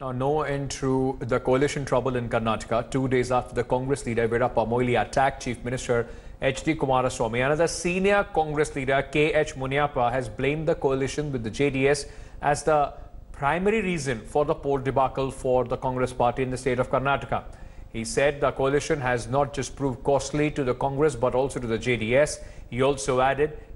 Now, no end to the coalition trouble in Karnataka. Two days after the Congress leader Veerappa Moily attacked Chief Minister H.D. Kumaraswamy, another senior Congress leader K.H. Munyappa has blamed the coalition with the JDS as the primary reason for the poll debacle for the Congress party in the state of Karnataka. He said the coalition has not just proved costly to the Congress but also to the JDS. He also added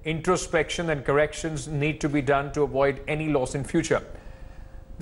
introspection and corrections need to be done to avoid any loss in future.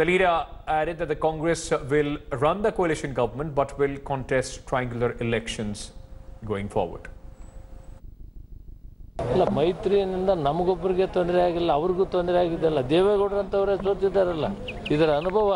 The leader added that the Congress will run the coalition government, but will contest triangular elections going forward. ಇಲ್ಲ ಮೈತ್ರಿಯಿಂದ ನಮಗೊಬ್ಬರಿಗೆ ತೊಂದರೆ ಆಗಿಲ್ಲ, ಅವ್ರಿಗೂ ತೊಂದರೆ ಆಗಿದ್ದಲ್ಲ. ದೇವೇಗೌಡರಂಥವರೇ ಸೋತಿದ್ದಾರಲ್ಲ, ಇದರ ಅನುಭವ.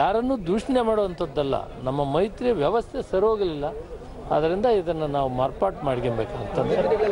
ಯಾರನ್ನೂ ದೂಷಣೆ ಮಾಡುವಂಥದ್ದಲ್ಲ. ನಮ್ಮ ಮೈತ್ರಿ ವ್ಯವಸ್ಥೆ ಸರೋಗಲಿಲ್ಲ ಆದ್ದರಿಂದ ಇದನ್ನು ನಾವು ಮಾರ್ಪಾಟು ಮಾಡ್ಕೊಬೇಕಂತಂದರೆ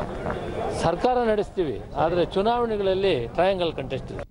ಸರ್ಕಾರ ನಡೆಸ್ತೀವಿ, ಆದರೆ ಚುನಾವಣೆಗಳಲ್ಲಿ ಟ್ರಯಾಂಗಲ್ ಕಂಟೆಸ್ಟ್ ಇದೆ.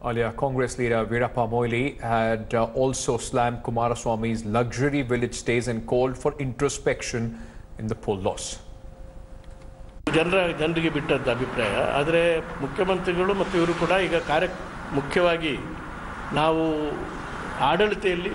Earlier, Congress leader Veerappa Moili had uh, also slammed Kumaraswamy's luxury village stays and called for introspection in the poll loss. ಜನರ ಜನರಿಗೆ ಬಿಟ್ಟದ್ದು ಅಭಿಪ್ರಾಯ ಆದರೆ ಮುಖ್ಯಮಂತ್ರಿಗಳು ಮತ್ತು ಇವರು ಕೂಡ ಈಗ ಕಾರ್ಯ ಮುಖ್ಯವಾಗಿ ನಾವು ಆಡಳಿತೆಯಲ್ಲಿ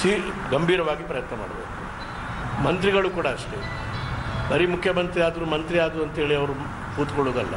ಸಿ ಗಂಭೀರವಾಗಿ ಪ್ರಯತ್ನ ಮಾಡಬೇಕು ಮಂತ್ರಿಗಳು ಕೂಡ ಅಷ್ಟೇ ಬರೀ ಮುಖ್ಯಮಂತ್ರಿ ಆದರೂ ಮಂತ್ರಿ ಆದರು ಅಂತೇಳಿ ಅವರು ಕೂತ್ಕೊಳ್ಳೋದಲ್ಲ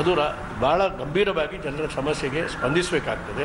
ಅದು ರಾ ಭಾಳ ಗಂಭೀರವಾಗಿ ಜನರ ಸಮಸ್ಯೆಗೆ ಸ್ಪಂದಿಸಬೇಕಾಗ್ತದೆ.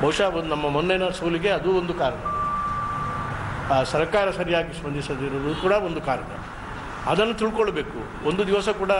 ಬಹುಶಃ ಒಂದು ನಮ್ಮ ಮೊನ್ನೆನ ಸೋಲಿಗೆ ಅದು ಒಂದು ಕಾರಣ. ಆ ಸರ್ಕಾರ ಸರಿಯಾಗಿ ಸ್ಪಂದಿಸದಿರುವುದು ಕೂಡ ಒಂದು ಕಾರಣ. ಅದನ್ನು ತಿಳ್ಕೊಳ್ಬೇಕು. ಒಂದು ದಿವಸ ಕೂಡ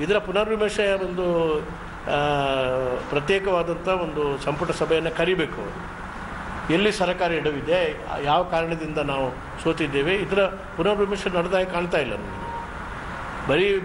ಇದರ ಪುನರ್ವಿಮರ್ಶೆಯ ಒಂದು ಪ್ರತ್ಯೇಕವಾದಂಥ ಒಂದು ಸಂಪುಟ ಸಭೆಯನ್ನು ಕರಿಬೇಕು. ಎಲ್ಲಿ ಸರ್ಕಾರ ಎಡವಿದೆ, ಯಾವ ಕಾರಣದಿಂದ ನಾವು ಸೋತಿದ್ದೇವೆ, ಇದರ ಪುನರ್ವಿಮರ್ಶೆ ನಡೆದಾಗ ಕಾಣ್ತಾ ಇಲ್ಲ ನಮಗೆ. ಬರೀ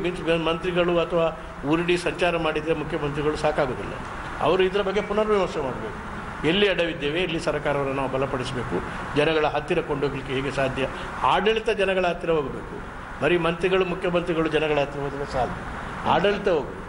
ಮಂತ್ರಿಗಳು ಅಥವಾ ಊರಿಡಿ ಸಂಚಾರ ಮಾಡಿದರೆ ಮುಖ್ಯಮಂತ್ರಿಗಳು ಸಾಕಾಗೋದಿಲ್ಲ. ಅವರು ಇದರ ಬಗ್ಗೆ ಪುನರ್ವಿಮರ್ಶೆ ಮಾಡಬೇಕು. ಎಲ್ಲಿ ಅಡವಿದ್ದೇವೆ ಎಲ್ಲಿ ಸರ್ಕಾರವನ್ನು ನಾವು ಬಲಪಡಿಸಬೇಕು ಜನಗಳ ಹತ್ತಿರ ಕೊಂಡೋಗ್ಲಿಕ್ಕೆ ಹೇಗೆ ಸಾಧ್ಯ? ಆಡಳಿತ ಜನಗಳ ಹತ್ತಿರ ಹೋಗಬೇಕು. ಬರೀ ಮಂತ್ರಿಗಳು ಮುಖ್ಯಮಂತ್ರಿಗಳು ಜನಗಳ ಹತ್ತಿರ ಹೋದರೆ ಸಾಧ್ಯ ಆಡಳಿತ ಹೋಗಬೇಕು.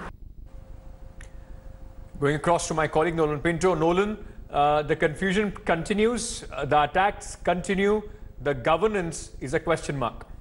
Going across to my colleague Nolan Pinto. Nolan, uh, the confusion continues, uh, the attacks continue, the governance is a.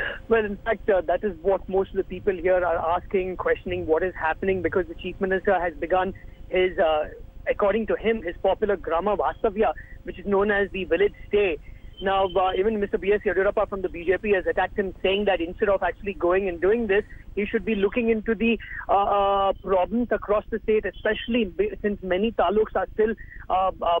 Well, in fact, uh, that is what most of the people here are asking, questioning what is happening because the chief minister has begun his, uh, according to him, his popular Grama Vastavya, which is known as the village stay. Now, uh, even Mr. B.S. Yadurappa from the BJP has attacked him, saying that instead of actually going and doing this, he should be looking into the uh, uh, problems across the state, especially since many taluks are still uh, uh,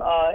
uh,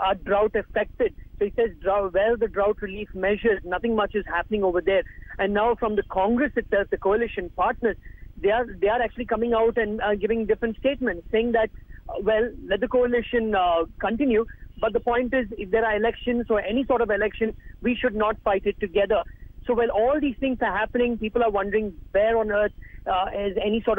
are drought affected. So he says where the drought relief measures, nothing much is happening over there. And now from the Congress itself, the coalition partners, they are they are actually coming out and uh, giving different statements, saying that uh, well, let the coalition uh, continue. But the point is, if there are elections or any sort of election, we should not fight it together. So while all these things are happening, people are wondering where on earth uh, is any sort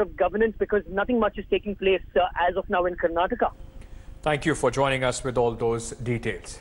of governance because nothing much is taking place as of now in Karnataka. Thank you for joining us with all those details.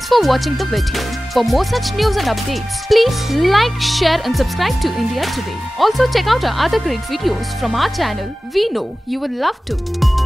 Thanks for watching the video. For more such news and updates, please like, share and subscribe to India Today. Also check out our other great videos from our channel. We know you would love to.